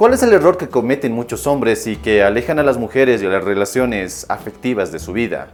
¿Cuál es el error que cometen muchos hombres y que alejan a las mujeres y a las relaciones afectivas de su vida?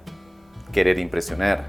Querer impresionar.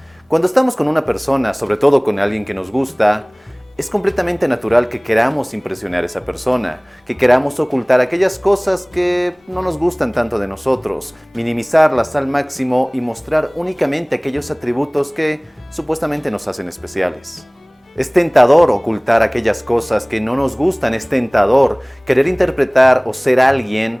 Cuando estamos con una persona, sobre todo con alguien que nos gusta, es completamente natural que queramos impresionar a esa persona, que queramos ocultar aquellas cosas que no nos gustan tanto de nosotros, minimizarlas al máximo y mostrar únicamente aquellos atributos que supuestamente nos hacen especiales. Es tentador ocultar aquellas cosas que no nos gustan, es tentador querer interpretar o ser alguien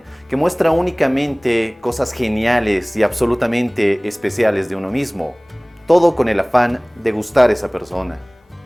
que muestra únicamente cosas geniales y absolutamente especiales de uno mismo, todo con el afán de gustar a esa persona.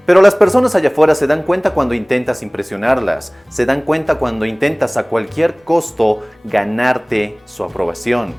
Pero las personas allá afuera se dan cuenta cuando intentas impresionarlas, se dan cuenta cuando intentas a cualquier costo ganarte su aprobación,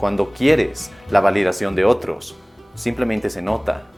cuando quieres la validación de otros, simplemente se nota.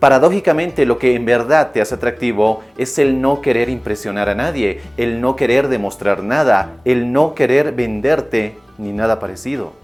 Paradójicamente, lo que en verdad te hace atractivo es el no querer impresionar a nadie, el no querer demostrar nada, el no querer venderte ni nada parecido.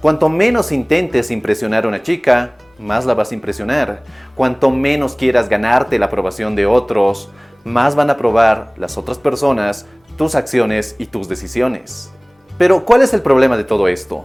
Cuanto menos intentes impresionar a una chica, más la vas a impresionar. Cuanto menos quieras ganarte la aprobación de otros, más van a probar las otras personas tus acciones y tus decisiones. Pero, ¿cuál es el problema de todo esto?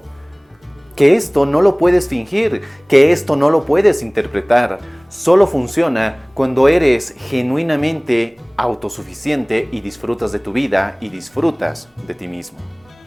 Que esto no lo puedes fingir, que esto no lo puedes interpretar. Solo funciona cuando eres genuinamente autosuficiente y disfrutas de tu vida y disfrutas de ti mismo.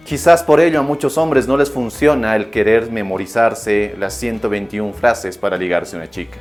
Quizás por ello a muchos hombres no les funciona el querer memorizarse las 121 frases para ligarse a una chica.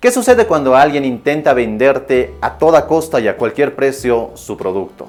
¿Qué sucede cuando alguien intenta venderte a toda costa y a cualquier precio su producto?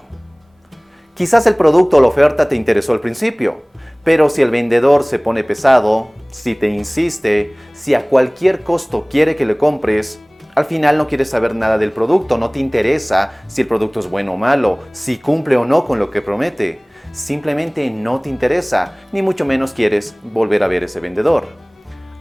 Quizás el producto o la oferta te interesó al principio, pero si el vendedor se pone pesado, si te insiste, si a cualquier costo quiere que le compres, al final no quieres saber nada del producto, no te interesa si el producto es bueno o malo, si cumple o no con lo que promete. Simplemente no te interesa, ni mucho menos quieres volver a ver ese vendedor.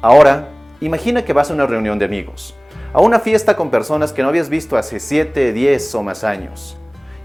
Ahora, imagina que vas a una reunión de amigos, a una fiesta con personas que no habías visto hace 7, 10 o más años.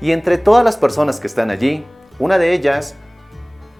Y entre todas las personas que están allí, una de ellas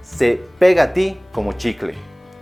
se pega a ti como chicle.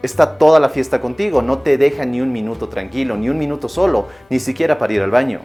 Está toda la fiesta contigo, no te deja ni un minuto tranquilo, ni un minuto solo, ni siquiera para ir al baño.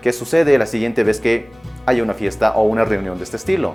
¿Qué sucede la siguiente vez que haya una fiesta o una reunión de este estilo?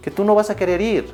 Que tú no vas a querer ir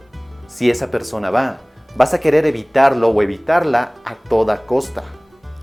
si esa persona va. Vas a querer evitarlo o evitarla a toda costa.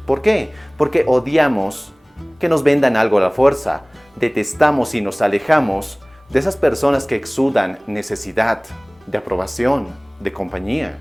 ¿Por qué? Porque odiamos que nos vendan algo a la fuerza detestamos y nos alejamos de esas personas que exudan necesidad de aprobación, de compañía.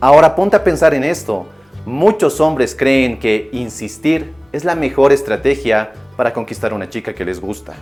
Ahora ponte a pensar en esto. Muchos hombres creen que insistir es la mejor estrategia para conquistar a una chica que les gusta.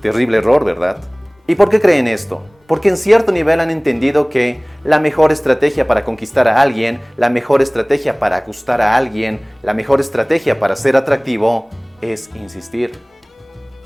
Terrible error, ¿verdad? ¿Y por qué creen esto? Porque en cierto nivel han entendido que la mejor estrategia para conquistar a alguien, la mejor estrategia para gustar a alguien, la mejor estrategia para ser atractivo es insistir.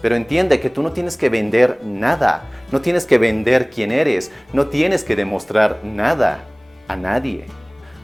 Pero entiende que tú no tienes que vender nada, no tienes que vender quién eres, no tienes que demostrar nada a nadie.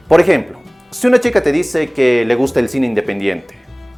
Por ejemplo, si una chica te dice que le gusta el cine independiente,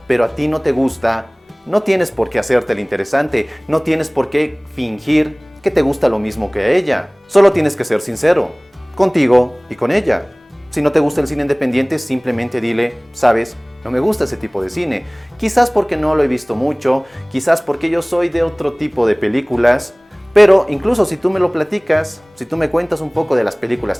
pero a ti no te gusta, no tienes por qué hacerte el interesante, no tienes por qué fingir que te gusta lo mismo que a ella. Solo tienes que ser sincero, contigo y con ella. Si no te gusta el cine independiente, simplemente dile, sabes, no me gusta ese tipo de cine. Quizás porque no lo he visto mucho, quizás porque yo soy de otro tipo de películas. Pero incluso si tú me lo platicas, si tú me cuentas un poco de las películas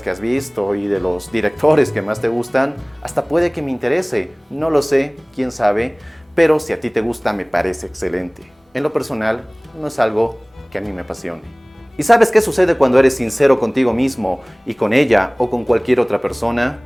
que has visto y de los directores que más te gustan, hasta puede que me interese. No lo sé, quién sabe, pero si a ti te gusta me parece excelente. En lo personal, no es algo que a mí me apasione. ¿Y sabes qué sucede cuando eres sincero contigo mismo y con ella o con cualquier otra persona?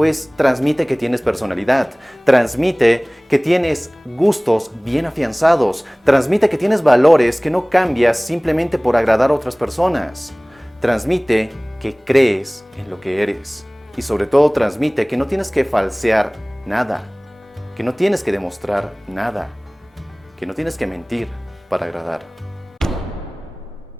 Pues transmite que tienes personalidad, transmite que tienes gustos bien afianzados, transmite que tienes valores que no cambias simplemente por agradar a otras personas, transmite que crees en lo que eres y sobre todo transmite que no tienes que falsear nada, que no tienes que demostrar nada, que no tienes que mentir para agradar.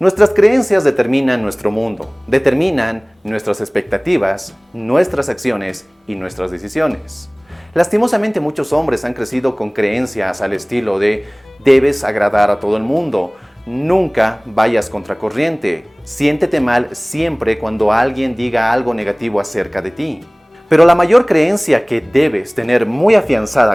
Nuestras creencias determinan nuestro mundo, determinan nuestras expectativas, nuestras acciones y nuestras decisiones. Lastimosamente muchos hombres han crecido con creencias al estilo de debes agradar a todo el mundo, nunca vayas contracorriente, siéntete mal siempre cuando alguien diga algo negativo acerca de ti. Pero la mayor creencia que debes tener muy afianzada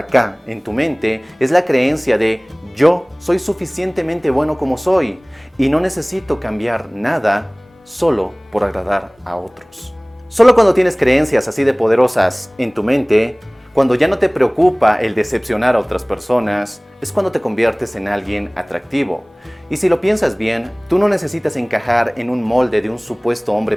acá en tu mente es la creencia de yo soy suficientemente bueno como soy y no necesito cambiar nada solo por agradar a otros. Solo cuando tienes creencias así de poderosas en tu mente, cuando ya no te preocupa el decepcionar a otras personas, es cuando te conviertes en alguien atractivo. Y si lo piensas bien, tú no necesitas encajar en un molde de un supuesto hombre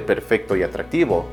perfecto y atractivo.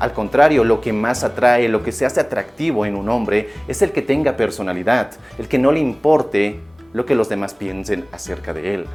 Al contrario, lo que más atrae, lo que se hace atractivo en un hombre es el que tenga personalidad, el que no le importe lo que los demás piensen acerca de él.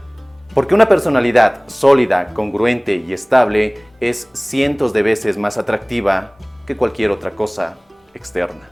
Porque una personalidad sólida, congruente y estable es cientos de veces más atractiva que cualquier otra cosa externa.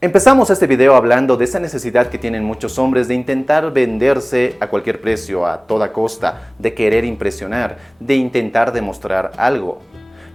Empezamos este video hablando de esa necesidad que tienen muchos hombres de intentar venderse a cualquier precio, a toda costa, de querer impresionar, de intentar demostrar algo.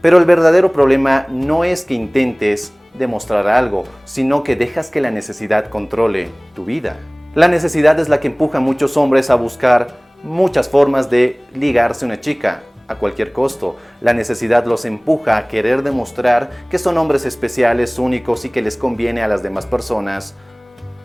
Pero el verdadero problema no es que intentes demostrar algo, sino que dejas que la necesidad controle tu vida. La necesidad es la que empuja a muchos hombres a buscar muchas formas de ligarse a una chica, a cualquier costo. La necesidad los empuja a querer demostrar que son hombres especiales, únicos y que les conviene a las demás personas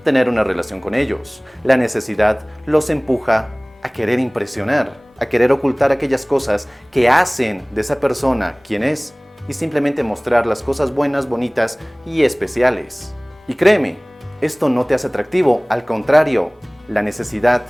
tener una relación con ellos. La necesidad los empuja a querer impresionar, a querer ocultar aquellas cosas que hacen de esa persona quien es y simplemente mostrar las cosas buenas, bonitas y especiales. Y créeme, esto no te hace atractivo, al contrario, la necesidad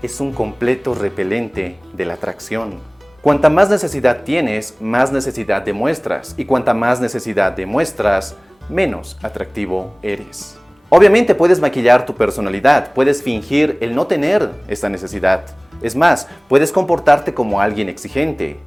es un completo repelente de la atracción. Cuanta más necesidad tienes, más necesidad demuestras. Y cuanta más necesidad demuestras, menos atractivo eres. Obviamente puedes maquillar tu personalidad, puedes fingir el no tener esta necesidad. Es más, puedes comportarte como alguien exigente.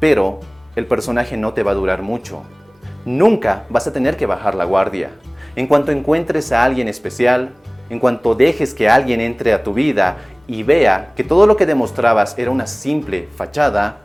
Pero el personaje no te va a durar mucho. Nunca vas a tener que bajar la guardia. En cuanto encuentres a alguien especial, en cuanto dejes que alguien entre a tu vida y vea que todo lo que demostrabas era una simple fachada,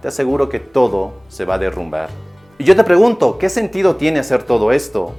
te aseguro que todo se va a derrumbar. Y yo te pregunto, ¿qué sentido tiene hacer todo esto?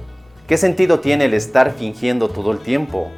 ¿Qué sentido tiene el estar fingiendo todo el tiempo?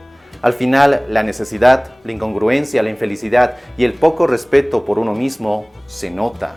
Al final, la necesidad, la incongruencia, la infelicidad y el poco respeto por uno mismo se nota.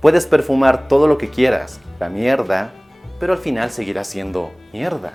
Puedes perfumar todo lo que quieras, la mierda, pero al final seguirá siendo mierda.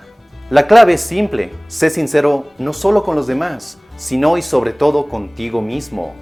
La clave es simple, sé sincero no solo con los demás, sino y sobre todo contigo mismo.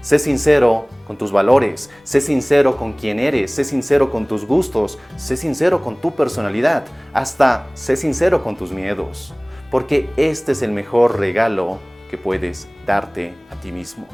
Sé sincero con tus valores, sé sincero con quién eres, sé sincero con tus gustos, sé sincero con tu personalidad, hasta sé sincero con tus miedos, porque este es el mejor regalo que puedes darte a ti mismo.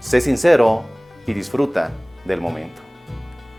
Sé sincero y disfruta del momento.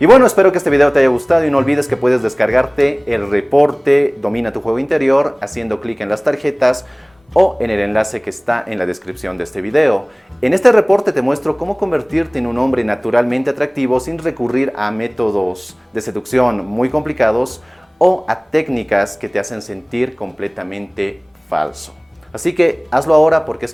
Y bueno, espero que este video te haya gustado y no olvides que puedes descargarte el reporte Domina tu juego interior haciendo clic en las tarjetas o en el enlace que está en la descripción de este video. En este reporte te muestro cómo convertirte en un hombre naturalmente atractivo sin recurrir a métodos de seducción muy complicados o a técnicas que te hacen sentir completamente falso. Así que hazlo ahora porque es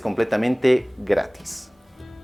completamente gratis.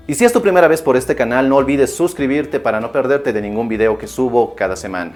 Y si es tu primera vez por este canal, no olvides suscribirte para no perderte de ningún video que subo cada semana.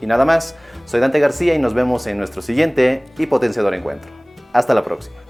Y nada más, soy Dante García y nos vemos en nuestro siguiente y potenciador encuentro. Hasta la próxima.